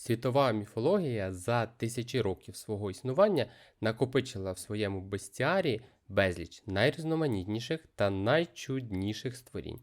Світова міфологія за тисячі років свого існування накопичила в своєму бестіарі безліч найрізноманітніших та найчудніших створінь.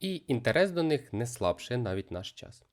І інтерес до них не слабше навіть наш час.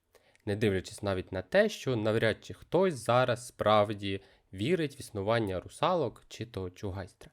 Не дивлячись навіть на те, що навряд чи хтось зараз справді вірить в існування русалок чи то чугайстра.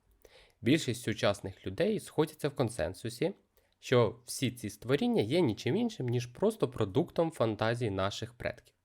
Більшість сучасних людей сходяться в консенсусі, що всі ці створіння є нічим іншим, ніж просто продуктом фантазії наших предків.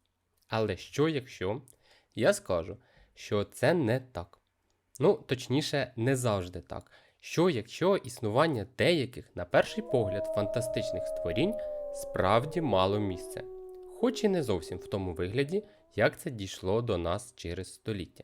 Але що якщо я скажу, що це не так? Ну, точніше, не завжди так. Що якщо існування деяких, на перший погляд, фантастичних створінь справді мало місця, хоч і не зовсім в тому вигляді, як це дійшло до нас через століття.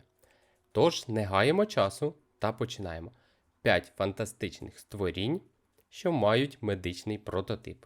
Тож не гаємо часу та починаємо. 5 фантастичних створінь, що мають медичний прототип.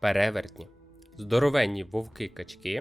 Перевертні здоровенні вовки-качки,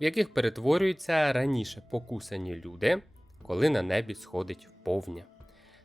в яких перетворюються раніше покусані люди, коли на небі сходить повня.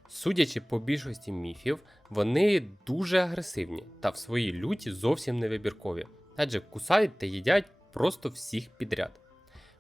Судячи по більшості міфів, вони дуже агресивні та в своїй люті зовсім не вибіркові, адже кусають та їдять просто всіх підряд.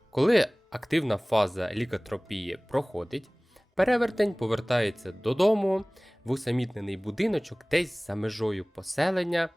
Коли активна фаза лікотропії проходить, перевертень повертається додому в усамітнений будиночок десь за межою поселення,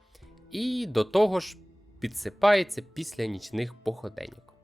і до того ж підсипається після нічних походеньок.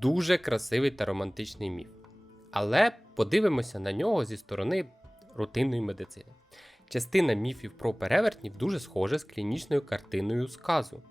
Дуже красивий та романтичний міф. Але подивимося на нього зі сторони рутинної медицини. Частина міфів про перевертнів дуже схожа з клінічною картиною сказу.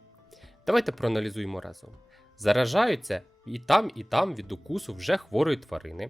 Давайте проаналізуємо разом. Заражаються і там, і там від укусу вже хворої тварини.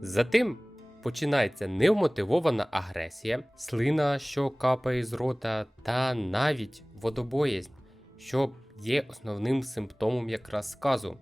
Затим починається невмотивована агресія, слина, що капає з рота, та навіть водобоязнь, що є основним симптомом якраз сказу.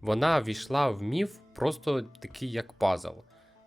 Вона війшла в міф просто такий як пазл.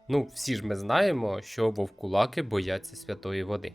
Ну, всі ж ми знаємо, що вовкулаки бояться святої води.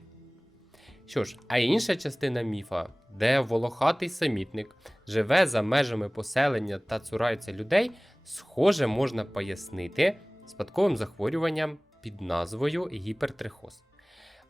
Що ж, а інша частина міфа, де волохатий самітник живе за межами поселення та цурається людей, схоже можна пояснити спадковим захворюванням під назвою гіпертрихоз.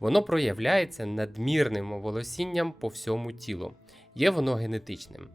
Воно проявляється надмірним волосінням по всьому тілу. Є воно генетичним.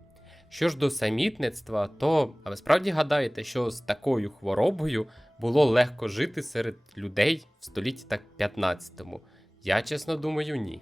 Що ж до самітництва, то а ви справді гадаєте, що з такою хворобою було легко жити серед людей в столітті так 15-му? Я чесно думаю, ні.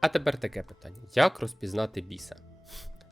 А тепер таке питання: як розпізнати біса?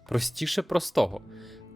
Простіше простого.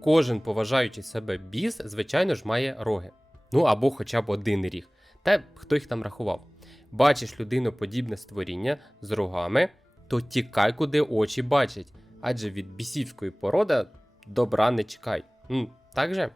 Кожен поважаючий себе біс, звичайно ж, має роги. Ну або хоча б один ріг. Та хто їх там рахував. Бачиш людиноподібне створіння з рогами, то тікай, куди очі бачать, адже від бісівської породи добра не чекай. Ну, так же?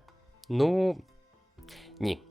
Ну. Ні.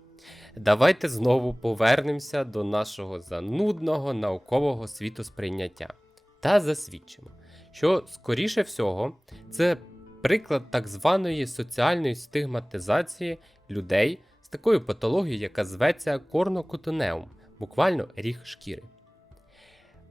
Давайте знову повернемося до нашого занудного наукового світосприйняття та засвідчимо, що, скоріше всього, це приклад так званої соціальної стигматизації людей з такою патологією, яка зветься корнокотонеум, буквально ріг шкіри.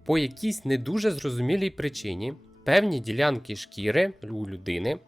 По якійсь не дуже зрозумілій причині певні ділянки шкіри у людини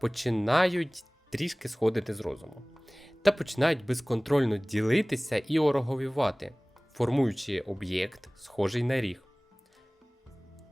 починають трішки сходити з розуму та починають безконтрольно ділитися і ороговівати, формуючи об'єкт, схожий на ріг.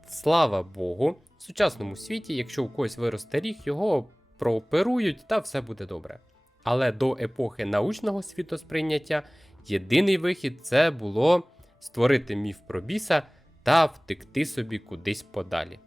Слава Богу, в сучасному світі, якщо у когось виросте ріг, його прооперують та все буде добре. Але до епохи научного світосприйняття єдиний вихід це було створити міф про біса та втекти собі кудись подалі.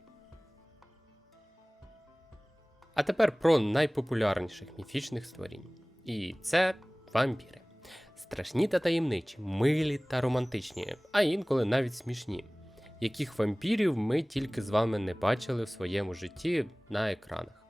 А тепер про найпопулярніших міфічних створінь. І це вампіри. Страшні та таємничі, милі та романтичні, а інколи навіть смішні. Яких вампірів ми тільки з вами не бачили в своєму житті на екранах.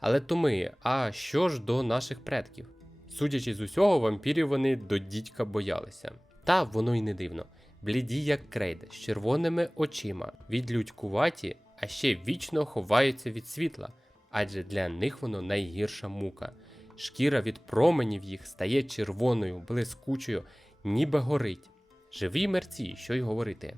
Але то ми, а що ж до наших предків? Судячи з усього, вампірів вони до дідька боялися. Та воно й не дивно. Бліді, як крейда, з червоними очима, відлюдькуваті, а ще вічно ховаються від світла, адже для них воно найгірша мука. Шкіра від променів їх стає червоною, блискучою, ніби горить. Живі мерці, що й говорити.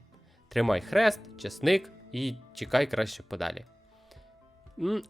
Тримай хрест, чесник і чекай краще подалі.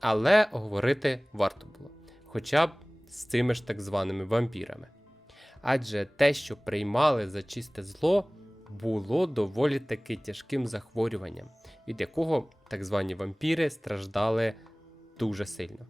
Але говорити варто було, хоча б з цими ж так званими вампірами. Адже те, що приймали за чисте зло, було доволі таки тяжким захворюванням, від якого так звані вампіри страждали дуже сильно.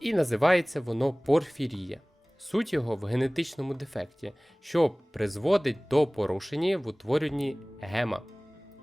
І називається воно порфірія. Суть його в генетичному дефекті, що призводить до порушення в утворенні гема,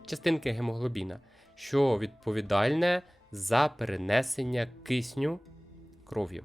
частинки гемоглобіна, що відповідальне за перенесення кисню кров'ю.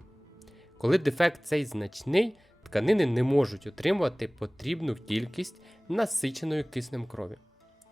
Коли дефект цей значний, тканини не можуть отримувати потрібну кількість насиченої киснем крові.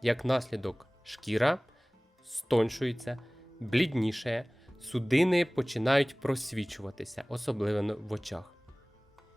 Як наслідок, шкіра стоншується, блідніше, судини починають просвічуватися, особливо в очах.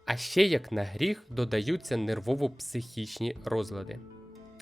А ще як на гріх додаються нервово-психічні розлади.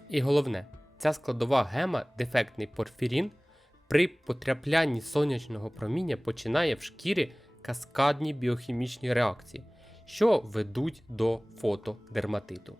І головне, ця складова гема, дефектний порфірін, при потраплянні сонячного проміння починає в шкірі каскадні біохімічні реакції, що ведуть до фотодерматиту,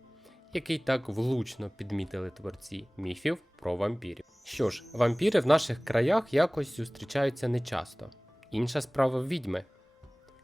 який так влучно підмітили творці міфів про вампірів. Що ж, вампіри в наших краях якось зустрічаються нечасто. Інша справа відьми.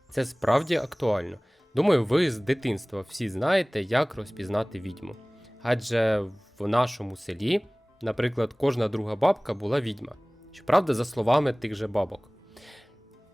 Це справді актуально. Думаю, ви з дитинства всі знаєте, як розпізнати відьму. Адже в нашому селі, наприклад, кожна друга бабка була відьма. Щоправда, за словами тих же бабок.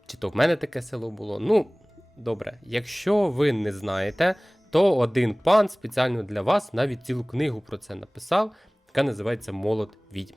Чи то в мене таке село було? Ну, добре, якщо ви не знаєте, то один пан спеціально для вас навіть цілу книгу про це написав, яка називається Молот відьм.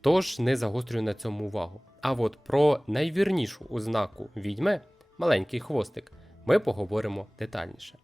Тож не загострюю на цьому увагу. А от про найвірнішу ознаку відьми, маленький хвостик, ми поговоримо детальніше.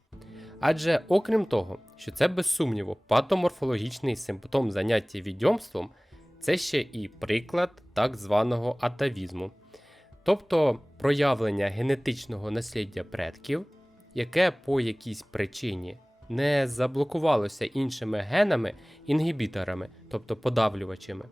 Адже, окрім того, що це без сумніву патоморфологічний симптом заняття відьомством, це ще і приклад так званого атавізму, тобто проявлення генетичного насліддя предків, яке по якійсь причині не заблокувалося іншими генами, інгібіторами, тобто подавлювачами,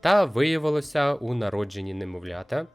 та виявилося у народженні немовлята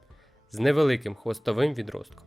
з невеликим хвостовим відростком.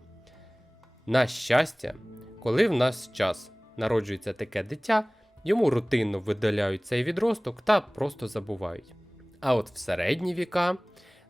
На щастя, коли в нас час народжується таке дитя, йому рутинно видаляють цей відросток та просто забувають. А от в середні віка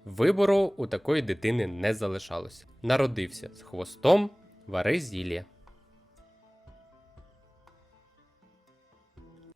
вибору у такої дитини не залишалося. Народився з хвостом, вари зілля.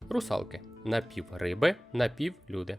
Русалки напів риби, напів люди.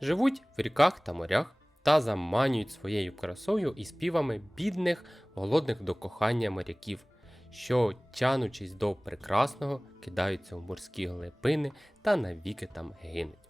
Живуть в ріках та морях та заманюють своєю красою і співами бідних, голодних до кохання моряків, що, тянучись до прекрасного, кидаються в морські глибини та навіки там гинуть.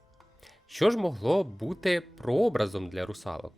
Що ж могло бути прообразом для русалок?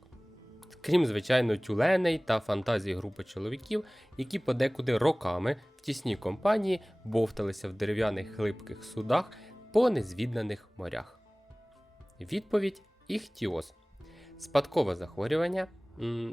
Крім, звичайно, тюленей та фантазії групи чоловіків, які подекуди роками в тісній компанії бовталися в дерев'яних хлипких судах по незвіданих морях. Відповідь іхтіоз. Спадкове захворювання,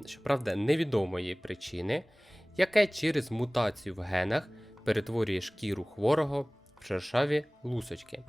щоправда, невідомої причини, яке через мутацію в генах перетворює шкіру хворого в шершаві лусочки.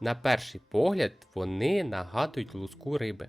На перший погляд вони нагадують луску риби.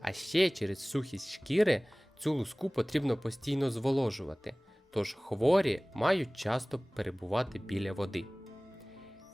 А ще через сухість шкіри цю луску потрібно постійно зволожувати, тож хворі мають часто перебувати біля води.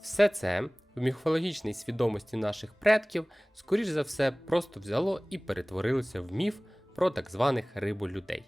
Все це в міфологічній свідомості наших предків, скоріш за все, просто взяло і перетворилося в міф про так званих риболюдей.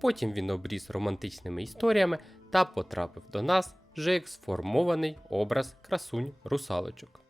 Потім він обріз романтичними історіями та потрапив до нас вже як сформований образ красунь русалочок.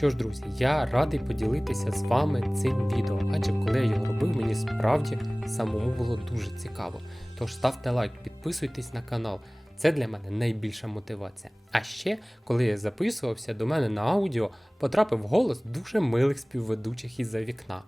Що ж, друзі, я радий поділитися з вами цим відео, адже коли я його робив, мені справді самому було дуже цікаво. Тож ставте лайк, підписуйтесь на канал. Це для мене найбільша мотивація. А ще, коли я записувався, до мене на аудіо потрапив голос дуже милих співведучих із-за вікна.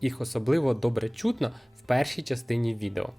Їх особливо добре чутно в першій частині відео.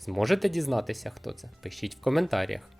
Зможете дізнатися, хто це? Пишіть в коментарях.